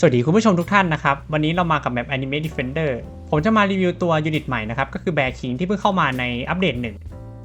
สวัสดีคุณผู้ชมทุกท่านนะครับ วันนี้เรามากับแมป Anime Defender ผมจะมารีวิวตัวยูนิตใหม่นะครับ ก็คือ Bear King ที่เพิ่งเข้ามาในอัปเดตหนึ่ง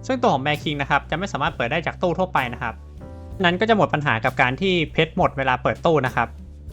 ซึ่งตัวของ Bear King นะครับ จะไม่สามารถเปิดได้จากตู้ทั่วไปนะครับ นั้นก็จะหมดปัญหากับการที่เพชรหมดเวลาเปิดตู้นะครับ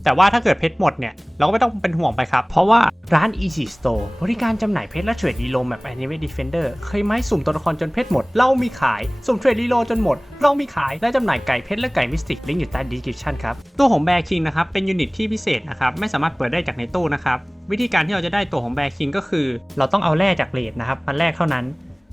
แต่ว่าถ้าเกิดเพชรหมดเนี่ย เราก็ไม่ต้องเป็นห่วงไปครับ เพราะว่า ร้าน Easy Store บริการจำหน่ายเพชรและเทรดรีโลแบบ Anime Defender เคยไหมสุ่มตัวละครจนเพชรหมด เรามีขาย สุ่มเทรดรีโลจนหมด เรามีขาย และจำหน่ายไก่เพชรและไก่มิสติก ลิงก์อยู่ใต้ description ครับ ตัวของ Bear King นะครับ เป็นยูนิตที่พิเศษนะครับ ไม่สามารถเปิดได้จากในตู้นะครับ วิธีการที่เราจะได้ตัวของ Bear King ก็คือ เราต้องเอาแร่จากเลดนะครับมาแลกเท่านั้น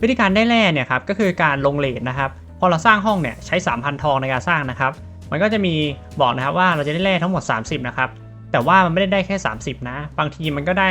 วิธีการได้แร่เนี่ยครับก็คือการลงเลทนะครับ พอเราสร้างห้องเนี่ยใช้ 3,000 ทองในการสร้างนะครับ มันก็จะมีบอกนะครับว่าเราจะได้แร่ทั้งหมด 30 นะครับ แต่ว่ามันไม่ได้ได้แค่ 30 นะ บางทีมันก็ได้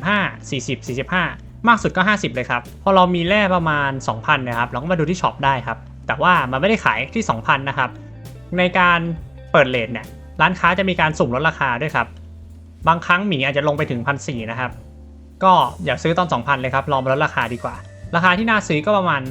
35 40 45 มากสุดก็ 50 เลยครับ พอเรามีแร่ประมาณ 2,000 นะครับ เราก็มาดูที่ช็อปได้ครับ แต่ว่ามันไม่ได้ขายที่ 2,000 นะครับ ในการเปิดเลทเนี่ย ร้านค้าจะมีการสุ่มลดราคาด้วยครับ บางครั้งหมีอาจจะลงไปถึง 1,400 นะครับ ก็อย่าซื้อตอน 2,000 เลยครับ ลองมาลดราคาดีกว่า ราคาที่น่าซื้อก็ประมาณ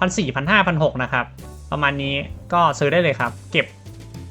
1,400 1,500 1,600 นะครับ ประมาณนี้ก็ซื้อได้เลยครับ เก็บ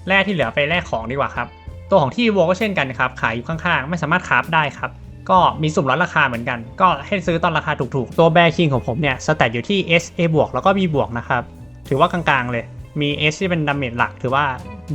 แร่ที่เหลือไปแลกของดีกว่าครับ ตัวของที่วัวก็เช่นกันครับ ขายอยู่ข้างๆ ไม่สามารถคราฟได้ครับ ก็มีสุ่มลดราคาเหมือนกัน ก็ให้ซื้อตอนราคาถูกๆ ตัวแบร์คิงของผมเนี่ยสแตทอยู่ที่ S A บวกแล้วก็ B บวกนะครับ ถือว่ากลางๆเลย มี S ที่เป็นดาเมจหลักถือว่า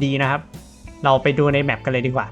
ดีนะครับ เราไปดูในแมปกันเลยดีกว่า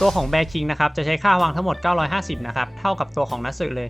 ตัวของแบร์คิงนะครับจะใช้ค่าวางทั้งหมด 950 นะครับ เท่ากับตัวของนัสึเลย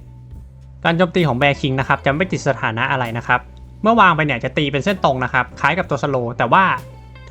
การโจมตีของแบร์คิงนะครับจะไม่ติดสถานะอะไรนะครับ เมื่อวางไปเนี่ยจะตีเป็นเส้นตรงนะครับ คล้ายกับตัวสโลแต่ว่า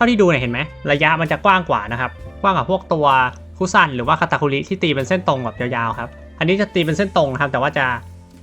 ท่าที่ดูเนี่ยเห็นไหมระยะมันจะกว้างกว่านะครับ กว้างกว่าพวกตัวคุซันหรือว่าคาตาคุริที่ตีเป็นเส้นตรงแบบยาวๆครับ อันนี้จะตีเป็นเส้นตรงนะครับ แต่ว่าจะ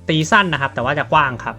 ตีสั้นนะครับ แต่ว่าจะกว้างครับ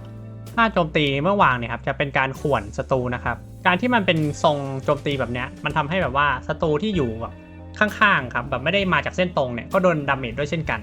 ถ้าโจมตีเมื่อวางเนี่ยครับจะเป็นการข่วนศัตรูนะครับ การที่มันเป็นทรงโจมตีแบบเนี้ยมันทำให้แบบว่าศัตรูที่อยู่แบบข้างๆครับแบบไม่ได้มาจากเส้นตรงเนี่ยก็โดนดาเมจด้วยเช่นกัน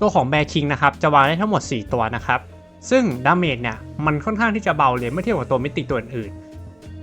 ตัวของแบร์คิงนะครับจะวางได้ทั้งหมด 4 ตัวนะครับซึ่งดาเมจเนี่ยมันค่อนข้างที่จะเบาเลยเมื่อเทียบกับตัวมิติตัวอื่น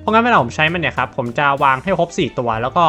เพราะงั้นเวลาผมใช้มันเนี่ยครับผมจะวางให้ครบ 4 ตัวแล้วก็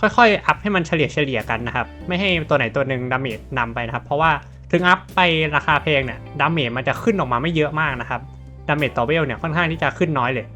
ค่อยๆ อัพให้มันเฉลี่ยเฉลี่ยกันนะครับ ไม่ให้ตัวไหนตัวหนึ่งดาเมจนำไปนะครับ เพราะว่าถึงอัพไปราคาเพลงเนี่ยดาเมจมันจะขึ้นออกมาไม่เยอะมากนะครับดาเมจต่อเวลเนี่ยค่อนข้างที่จะขึ้นน้อยเลย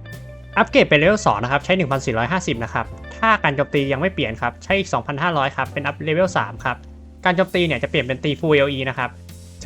อัปเกรดเป็นเลเวล2นะครับ ใช้ 1450 นะครับ ถ้าการโจมตียังไม่เปลี่ยนครับ ใช้อีก 2,500 ครับ เป็นอัพเลเวล3ครับ การโจมตีเนี่ยจะเปลี่ยนเป็นตี Full LE นะครับ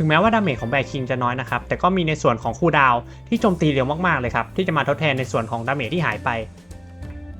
ถึงแม้ว่าดาเมจของแบคิงจะน้อยนะครับ แต่ก็มีในส่วนของคูลดาวที่โจมตีเร็วมากๆเลยครับ ที่จะมาทดแทนในส่วนของดาเมจที่หายไป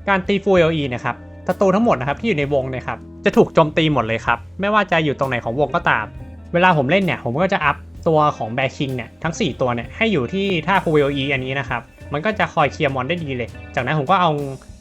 การตี Full LE เนะครับศัตรูทั้งหมดนะครับที่อยู่ในวงเนี่ยครับจะถูกโจมตีหมดเลยครับ ไม่ว่าจะอยู่ตรงไหนของวงก็ตาม เวลาผมเล่นเนี่ยผมก็จะอัพตัวของแบคิงเนี่ยทั้ง 4 ตัวเนี่ยให้อยู่ที่ท่า Full LE อันนี้นะครับมันก็จะคอยเคลียร์มอนได้ดีเลย จากนั้นผมก็เอา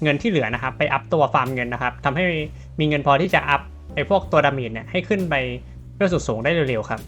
เงินที่เหลือนะครับไปอัพตัวฟาร์มเงินนะครับทำให้มีเงินพอที่จะอัพไอ้พวกตัวดาเมจเนี่ยให้ขึ้นไปเพื่อสูงได้เร็วๆครับ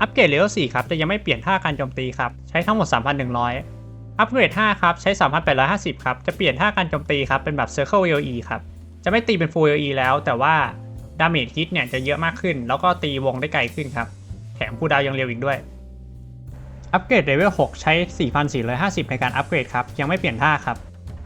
อัปเกรดเลเวล4ครับแต่ยังไม่เปลี่ยนท่าการโจมตีครับ ใช้ทั้งหมด 3,100 อัปเกรด5ครับ ใช้ 3,850 ครับจะเปลี่ยนท่าการโจมตีครับเป็นแบบ Circle LE ครับจะไม่ตีเป็น Full LE แล้วแต่ว่าดาเมจฮิตเนี่ยจะเยอะมากขึ้น แล้วก็ตีวงได้ไกลขึ้นครับ แถมคูดาวยังเร็วอีกด้วย อัปเกรดเลเวล6ใช้ 4,450 ในการอัปเกรดครับยังไม่เปลี่ยนท่าครับ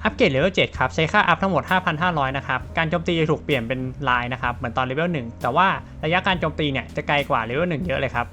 อัปเกรดเลเวล7ครับใช้ค่าอัพทั้งหมด 5,500 นะครับ การโจมตีจะถูกเปลี่ยนเป็นลายนะครับ เหมือนตอนเลเวล1แต่ว่าระยะการโจมตีเนี่ยจะไกลกว่าเลเวล1เยอะเลยครับ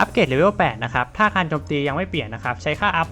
อัปเกรดเลเวล8นะครับ ถ้าการโจมตียังไม่เปลี่ยนนะครับ ใช้ค่าอัพ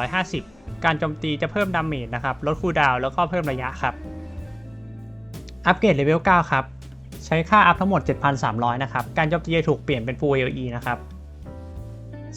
6,250 การโจมตีจะเพิ่มดาเมจนะครับ ลดคูลดาวแล้วก็เพิ่มระยะครับ อัปเกรดเลเวล9ครับ ใช้ค่าอัพทั้งหมด 7,300 นะครับ การโจมตีจะถูกเปลี่ยนเป็น Full LE นะครับ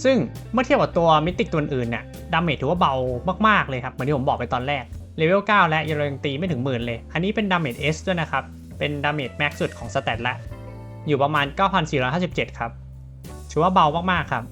ซึ่งเมื่อเทียบกับตัวมิติกตัวอื่นเนี่ย ดาเมจถือว่าเบามากๆเลยครับ เหมือนที่ผมบอกไปตอนแรก เลเวล9และยังตีไม่ถึงหมื่นเลย อันนี้เป็นดาเมจ S ด้วยนะครับ เป็นดาเมจแม็กสุดของสเตตละ อยู่ประมาณ 9,457 ครับ ถือว่าเบามากๆครับ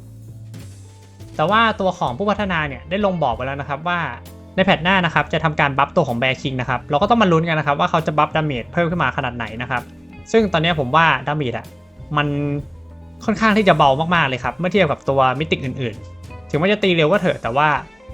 แต่ว่าตัวของผู้พัฒนาเนี่ยได้ลงบอกไปแล้วนะครับว่าในแพทหน้านะครับจะทำการบัฟตัวของแบร์คิงนะครับเราก็ต้องมาลุ้นกันนะครับว่าเขาจะบัฟดาเมจเพิ่มขึ้นมาขนาดไหนนะครับซึ่งตอนนี้ผมว่าดาเมจอะมันค่อนข้างที่จะเบามากๆเลยครับเมื่อเทียบกับตัวมิติอื่นๆ ถึงว่าจะตีเร็วก็เถอะแต่ว่า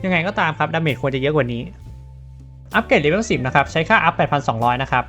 ยังไงก็ตามครับดาเมจควรจะเยอะกว่านี้อัปเกรดเลเวล10นะครับใช้ค่าอัพ 8,200 นะครับ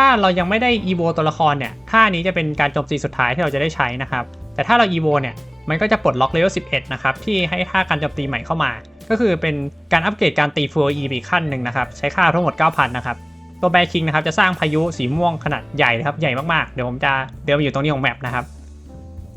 ถ้าเรายังไม่ได้อีโวตัวละครเนี่ยท่านี้จะเป็นการโจมตีสุดท้ายที่เราจะได้ใช้นะครับ แต่ถ้าเราอีโวเนี่ยมันก็จะปลดล็อกเลเวล11 นะครับ ที่ให้ท่าการโจมตีใหม่เข้ามา ก็คือเป็นการอัปเกรดการตี Full E ไปอีกขั้นหนึ่งนะครับ ใช้ค่าทั้งหมด 9,000 นะครับ ตัวแบคิงนะครับจะสร้างพายุสีม่วงขนาดใหญ่นะครับ ใหญ่มากๆ เดี๋ยวผมจะเดินมาอยู่ตรงนี้ของแมปนะครับ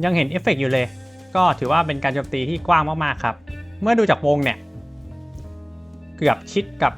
ยังเห็นเอฟเฟกต์อยู่เลย ก็ถือว่าเป็นการโจมตีที่กว้างมากๆครับ เมื่อดูจากวงเนี่ย กือบชิดกับ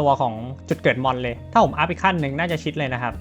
ตัวของจุดเกิดมอนเลย ถ้าผมอัพอีกขั้นหนึ่งน่าจะชิดเลยนะครับ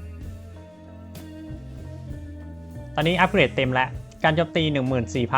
ตอนนี้อัปเกรดเต็มแล้ว การโจมตี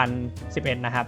14,011 นะครับ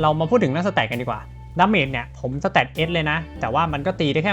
เรามาพูดถึงเรื่องสแตทกันดีกว่าดาเมจเนี่ยผมสแตทเอสเลยนะ แต่ว่ามันก็ตีได้แค่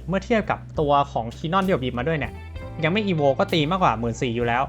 14,000เมื่อเทียบกับตัวของคีนอนที่ผมหยิบมาด้วยเนี่ย ยังไม่อีโวก็ตีมากกว่า14,000อยู่แล้ว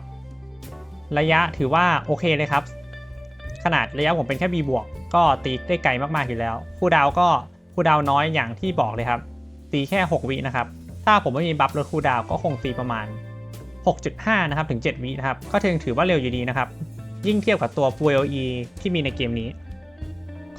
ระยะถือว่าโอเคเลยครับ ขนาดระยะผมเป็นแค่ B บวก ก็ตีได้ไกลมากๆอยู่แล้ว คู่ดาวก็ คู่ดาวน้อยอย่างที่บอกเลยครับ ตีแค่ 6 วินะครับ ถ้าผมไม่มีบัฟลดคู่ดาวก็คงตีประมาณ 6.5 นะครับถึง 7 วินะครับ ก็ถึงถือว่าเร็วอยู่ดีนะครับ ยิ่งเทียบกับตัว Full LE ที่มีในเกมนี้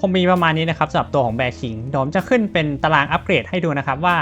คงมีประมาณนี้นะครับสำหรับตัวของแบร์คิงเดี๋ยวผมจะขึ้นเป็นตารางอัปเกรดให้ดูนะครับว่า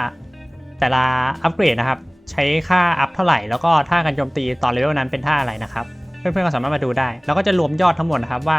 แต่ละอัปเกรดนะครับ ใช้ค่าอัพเท่าไหร่แล้วก็ท่าการโจมตีตอนเลเวลนั้นเป็นท่าอะไรนะครับเพื่อนๆก็สามารถมาดูได้ แล้วก็จะรวมยอดทั้งหมดนะครับว่า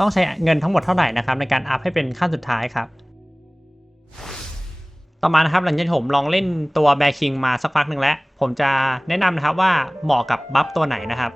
ต้องใช้เงินทั้งหมดเท่าไหร่นะครับในการอัพให้เป็นขั้นสุดท้ายครับ ต่อมานะครับหลังจากผมลองเล่นตัวแบคิงมาสักพักหนึ่งแล้ว ผมจะแนะนำนะครับว่าเหมาะกับบัฟตัวไหนนะครับ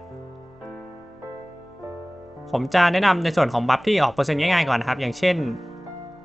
ผมจะแนะนำในส่วนของบัฟที่ออกเปอร์เซ็นต์ง่ายๆก่อนนะครับ อย่างเช่น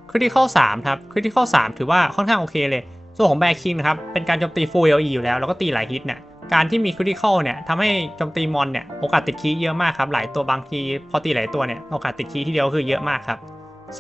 Critical 3ครับ Critical 3ถือว่าค่อนข้างโอเคเลย ส่วนของแบคิงนะครับเป็นการโจมตี Full LE อยู่แล้ว แล้วก็ตีหลายฮิตเนี่ยการที่มี Critical เนี่ยทำให้โจมตีมอนเนี่ยโอกาสติดคีเยอะมากครับหลายตัวบางทีพอตีหลายตัวเนี่ยโอกาสติดคีที่เดียวคือเยอะมากครับ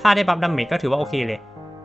ถ้าได้บัฟดาเมจก็ถือว่าโอเคเลย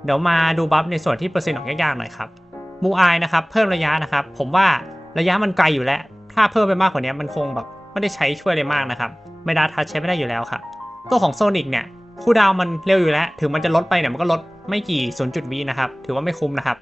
เดี๋ยวมาดูบัฟในส่วนที่เปอร์เซ็นต์ออกยากๆหน่อยครับมูอายนะครับเพิ่มระยะนะครับ ผมว่าระยะมันไกลอยู่แล้ว ถ้าเพิ่มไปมากกว่านี้มันคงแบบไม่ได้ใช้ช่วยเลยมากนะครับไม่ได้ทัชใช้ไม่ได้อยู่แล้วครับตัวของโซนิกเนี่ยคูลดาวมันเร็วอยู่แล้ว ถึงมันจะลดไปเนี่ยมันก็ลดไม่กี่ 0. วินะครับ ถือว่าไม่คุ้มนะครับ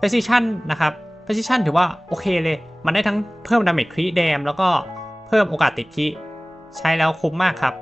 Precision นะครับ Precision ถือว่าโอเคเลย มันได้ทั้งเพิ่มดาเมจครีแดมแล้วก็เพิ่มโอกาสติดคีใช้แล้วคุ้มมากครับ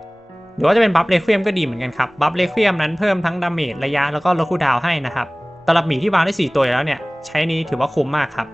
หรือว่าจะเป็นบัฟเลควียมก็ดีเหมือนกันครับ บัฟเลควียมนั้นเพิ่มทั้งดาเมจระยะแล้วก็ลดคูดาวให้นะครับตลับหมีที่วางได้ 4 ตัวแล้วเนี่ย ใช้นี้ถือว่าคุ้มมากครับ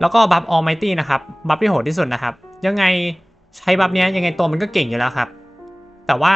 แล้วก็บัฟออลไมตี้นะครับ บัฟที่โหดที่สุดนะครับ ยังไงใช้บัฟเนี้ยยังไงตัวมันก็เก่งอยู่แล้วครับ แต่ว่า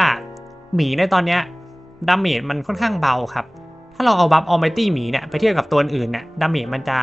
หมีในตอนเนี้ยดาเมจมันค่อนข้างเบาครับ ถ้าเราเอาบัฟออลไมตี้หมีเนี่ยไปเทียบกับตัวอื่นเนี่ยดาเมจมันจะ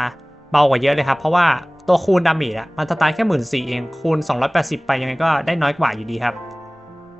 เบากว่าเยอะเลยครับ เพราะว่าตัวคูณดาเมจอะมันสตาร์ทแค่หมื่นสี่เองคูณ 280 ไปยังไงก็ได้น้อยกว่าอยู่ดีครับ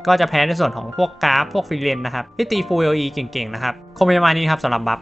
ก็จะแพ้ในส่วนของพวกกราฟพวกฟรีเลนนะครับที่ตีฟูลเอลีเก่งๆนะครับคงมีประมาณนี้ครับสำหรับบัฟ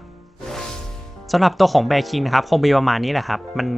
สำหรับตัวของแบคิงนะครับคงมีประมาณนี้แหละครับมัน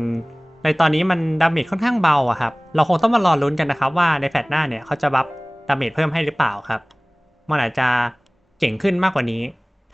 ในตอนนี้มันดาเมจค่อนข้างเบาอะครับเราคงต้องมารอลุ้นกันนะครับว่าในแฟตหน้าเนี่ยเขาจะบัฟดาเมจเพิ่มให้หรือเปล่าครับมันอาจจะเก่งขึ้นมากกว่านี้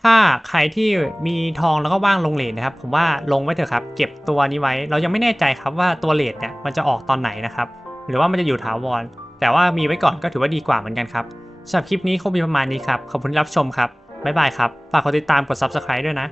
ถ้าใครที่มีทองแล้วก็ว่างลงเลทนะครับ ผมว่าลงไว้เถอะครับ เก็บตัวนี้ไว้ เรายังไม่แน่ใจครับว่าตัวเลทเนี่ยมันจะออกตอนไหนนะครับ หรือว่ามันจะอยู่ถาวร แต่ว่ามีไว้ก่อนก็ถือว่าดีกว่าเหมือนกันครับสำหรับคลิปนี้คงมีประมาณนี้ครับ ขอบคุณที่รับชมครับ บ๊ายบายครับ ฝากกดติดตามกด subscribe ด้วยนะ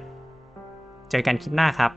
เจอกันคลิปหน้าครับ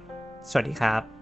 สวัสดีครับ